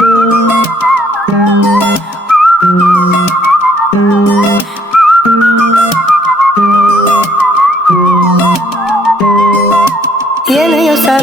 Yanıyorsan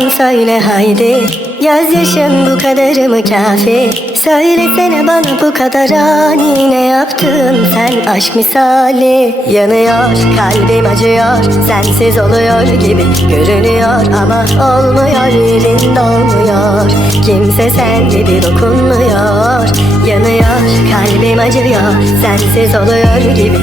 söyle haydi. Gözyaşın bu kadar mı kafi Söylesene bana bu kadar ani. Ne yaptın sen aşk misali? Yanıyor kalbim acıyor. Sensiz oluyor gibi görünüyor. Ama olmuyor yerinde olmuyor Kimse sen gibi dokunmuyor. Yanıyor kalbim acıyor. Sensiz oluyor gibi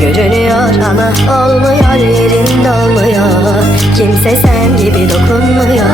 görünüyor Ama olmuyor yerinde olmuyor. Kimse sen gibi dokunmuyor.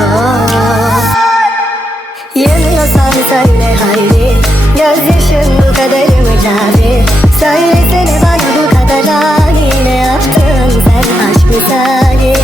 Yanıyorsan söyle haydi. Gözyaşın bu kadar mı kafi Söylesene bana bu kadar ani. Ne yaptın sen? Aşk misali.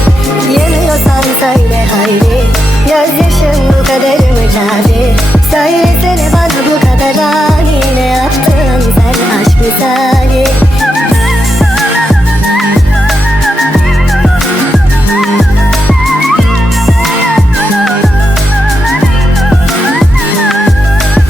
Yanıyorsan söyle haydi. Gözyaşın bu kadar mı kafi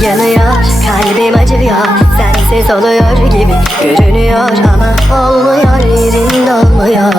Yanıyor kalbim acıyor. Sensiz oluyor gibi görünüyor Ama olmuyor yerin dolmuyor.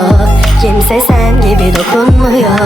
Kimse sen gibi dokunmuyor.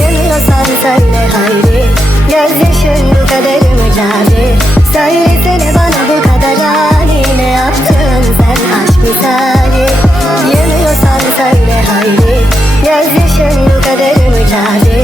Yanıyorsan söyle haydi Gözyaşın bu kadar pensar